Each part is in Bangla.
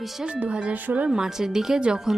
বিশ্বাস দু হাজার ষোলোর মার্চের দিকে যখন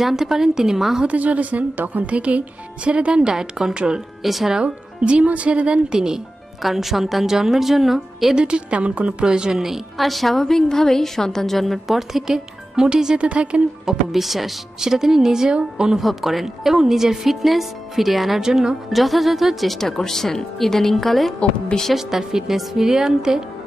জানতে পারেন তিনি মা হতে চলেছেন, তখন থেকেই ছেড়ে দেন ডায়েট কন্ট্রোল। এছাড়াও জিমও ছেড়ে দেন তিনি, কারণ সন্তান জন্মের জন্য এ দুটির তেমন কোনো প্রয়োজন নেই। আর স্বাভাবিকভাবেই সন্তান জন্মের পর থেকে মুটিয়ে যেতে থাকেন অপবিশ্বাস সেটা তিনি নিজেও অনুভব করেন এবং নিজের ফিটনেস ফিরিয়ে আনার জন্য যথাযথ চেষ্টা করছেন। ইদানিংকালে অপবিশ্বাস তার ফিটনেস ফিরিয়ে আনতে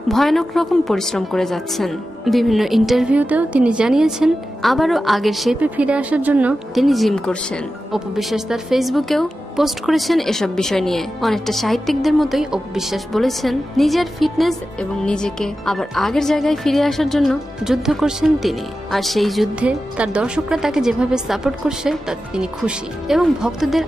ভয়ানক রকম পরিশ্রম করে যাচ্ছেন। বিভিন্ন ইন্টারভিউতেও তিনি জানিয়েছেন, আবারও আগের শেপে ফিরে আসার জন্য তিনি জিম করছেন। অপবিশ্বাস তার ফেসবুকেও পোস্ট করেছেন এসব বিষয় নিয়ে। অনেকটা সাহিত্যিকদের মতোই অপবিশ্বাস বলেছেন, নিজের ফিটনেস এবং নিজেকে আবার আগের জায়গায় ফিরে আসার জন্য যুদ্ধ করছেন তিনি। আর সেই যুদ্ধে তার দর্শকরা তাকে যেভাবে সাপোর্ট করছে তা তিনি খুশি এবং ভক্তদের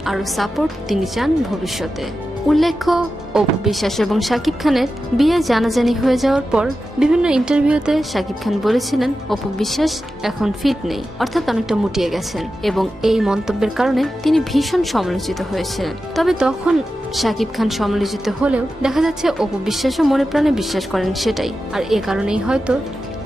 আরও সাপোর্ট তিনি চান ভবিষ্যতে। উল্লেখ্য, অপু বিশ্বাস এবং শাকিব খানের বিয়ে জানাজানি হয়ে যাওয়ার পর বিভিন্ন ইন্টারভিউতে শাকিব খান বলেছিলেন, অপু বিশ্বাস এখন ফিট নেই। অর্থাৎ অনেকটা মুটিয়ে গেছেন এবং এই মন্তব্যের কারণে তিনি ভীষণ সমালোচিত হয়েছিলেন। তবে তখন শাকিব খান সমালোচিত হলেও দেখা যাচ্ছে, অপু বিশ্বাসও মনে প্রাণে বিশ্বাস করেন সেটাই। আর এ কারণেই হয়তো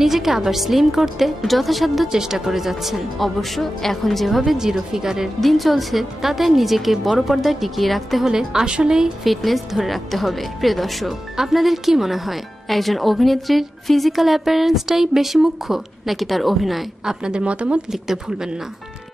নিজেকে আবার স্লিম করতে যথাসাধ্য চেষ্টা করে যাচ্ছেন। অবশ্য এখন যেভাবে জিরো ফিগারের দিন চলছে, তাতে নিজেকে বড় পর্দায় টিকিয়ে রাখতে হলে আসলেই ফিটনেস ধরে রাখতে হবে। প্রিয় দর্শক, আপনাদের কি মনে হয়? একজন অভিনেত্রীর ফিজিক্যাল অ্যাপিয়ারেন্সটাই বেশি মুখ্য, নাকি তার অভিনয়? আপনাদের মতামত লিখতে ভুলবেন না।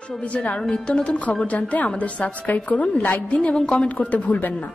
শোবিজের আরও নিত্য নতুন খবর জানতে আমাদের সাবস্ক্রাইব করুন লাইক দিন এবং কমেন্ট করতে ভুলবেন না।